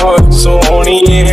heart, so horny and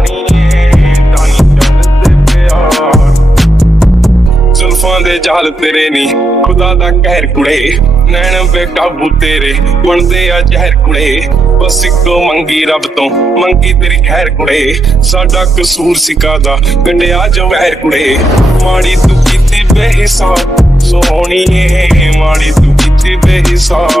ਦੇ ਜਾਲ ਤੇਰੇ ਨੀ। ਖੁਦਾ ਦਾ ਕਹਿਰ ਕੁੜੇ, ਨੈਣ ਬੇਕਾਬੂ ਤੇਰੇ। ਬਣਦੇ ਆ ਜ਼ਹਿਰ ਕੁੜੇ, ਬਸ ਇੱਕੋ ਮੰਗੀ ਰੱਬ ਤੋਂ, ਮੰਗੀ ਤੇਰੀ ਖੈਰ ਕੁੜੇ। ਸਾਡਾ ਕਸੂਰ ਸਿਕਾ ਦਾ ਕੰਡਿਆ ਜੋ ਵਹਿਰ ਕੁੜੇ। ਮਾੜੀ ਤੂੰ ਕੀਤੀ ਬੇਹਿਸਾਬ ਸੋਹਣੀਏ ਮਾੜੀ ਤੂੰ ਕੀਤੀ ਬੇਹਿਸਾਬ।